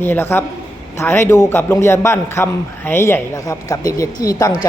นี่แหละครับ ถ่ายให้ดูกับโรงเรียนบ้านคำไหใหญ่นะครับ กับเด็กๆที่ตั้งใจ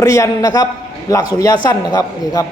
เรียนนะครับ หลักสุริยะสั้นนะครับนี่ครับ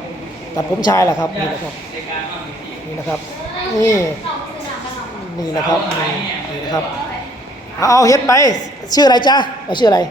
ตัดผมชายแหละครับนี่นะครับนี่นะครับ นี่นี่นะครับนี่นี่นะครับเอาเอาเฮ็ดไปชื่ออะไรจ๊ะเอาชื่ออะไรห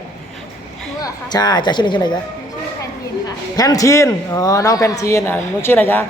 นูเหรอคะใช่จะชื่อเล่นชื่ออะไรจ๊ะหนูชื่อแพนทีนค่ะแพนทีนอ๋อน้องแพนทีนอะหนูชื่ออะไรจ๊ะ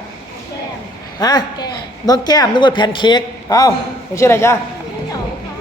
แก้มฮะแก้มน้องแก้มนึกว่าแพนเค้กเอ้าหนูชื่ออะไรจ๊ะหยองค่ะ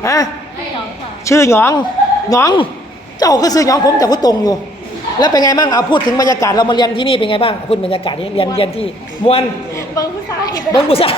ฮะหยองค่ะชื่อหยองหยอง เจ้าก็ซื้อหยองผมแต่ก็ตรงอยู่ แล้วเป็นไงบ้างเอาพูดถึงบรรยากาศเรามาเรียนที่นี่เป็นไงบ้างพูดบรรยากาศนี้เรียนเรียนที่มวนเบิ้งผู้ชายเบิ้งกุศล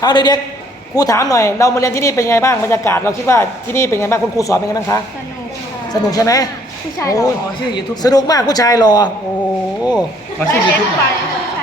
เอาเด็กๆครูถามหน่อย เรามาเรียนที่นี่เป็นไงบ้างบรรยากาศเราคิดว่าที่นี่เป็นไงบ้างคุณครูสอนเป็นไงบ้างคะสนุกค่ะสนุกใช่ไหมผู้ชายโอ้หล่ยอขอชื่อยูทูบสนุกมากผู้ชายรอโอ้โหขอชื่อยูทูบหน่อย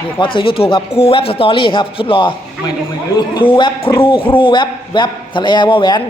นี่ขอซื้อยูทูบครับครูเว็บสตอรี่ครับสุดรอ ไม่รู้ไม่รู้ครูเว็บครูครูเว็บเว็บทะเลว่าแหวน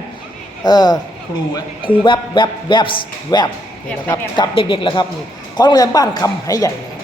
เออครูอะครูแวบแวบแวบแวบนี่นะครับกับเด็กๆแหละครับนี่ของโรงเรียนบ้านคำไหใหญ่นะครับ